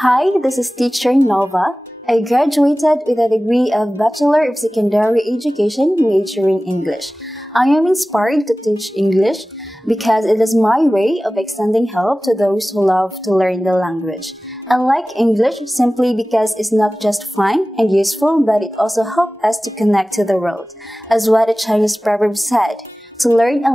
Hi, this is teacher Nova. I graduated with a degree of Bachelor of Secondary Education majoring English. I am inspired to teach English because it is my way of extending help to those who love to learn the language. I like English simply because it's not just fun and useful, but it also helps us to connect to the world. As what a Chinese proverb said, to learn a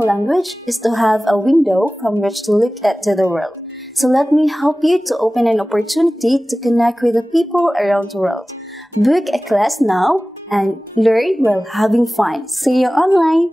language is to have a window from which to look at to the world. So let me help you to open an opportunity to connect with the people around the world. Book a class now and learn while having fun. See you online!